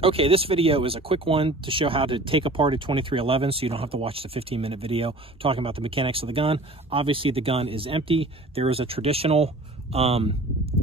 Okay, this video is a quick one to show how to take apart a 2311 so you don't have to watch the 15 minute video talking about the mechanics of the gun. Obviously the gun is empty. There is a traditional um,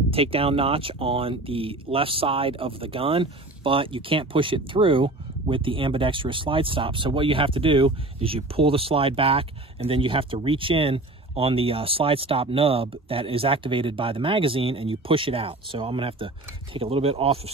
takedown notch on the left side of the gun, but you can't push it through with the ambidextrous slide stop. So what you have to do is you pull the slide back and then you have to reach in on the uh, slide stop nub that is activated by the magazine and you push it out. So I'm gonna have to take a little bit off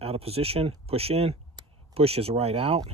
out of position, push in, pushes right out.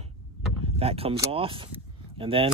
That comes off and then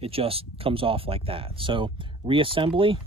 it just comes off like that. So reassembly,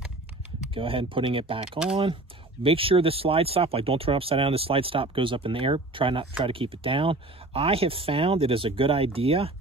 go ahead and putting it back on. Make sure the slide stop, like don't turn upside down, the slide stop goes up in the air. Try not try to keep it down. I have found it is a good idea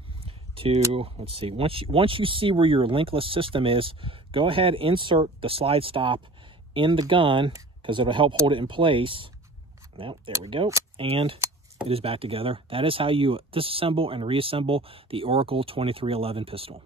to, let's see, once you, once you see where your linkless system is, go ahead, insert the slide stop in the gun because it'll help hold it in place. Now, there we go. And it is back together. That is how you disassemble and reassemble the Oracle 2311 pistol.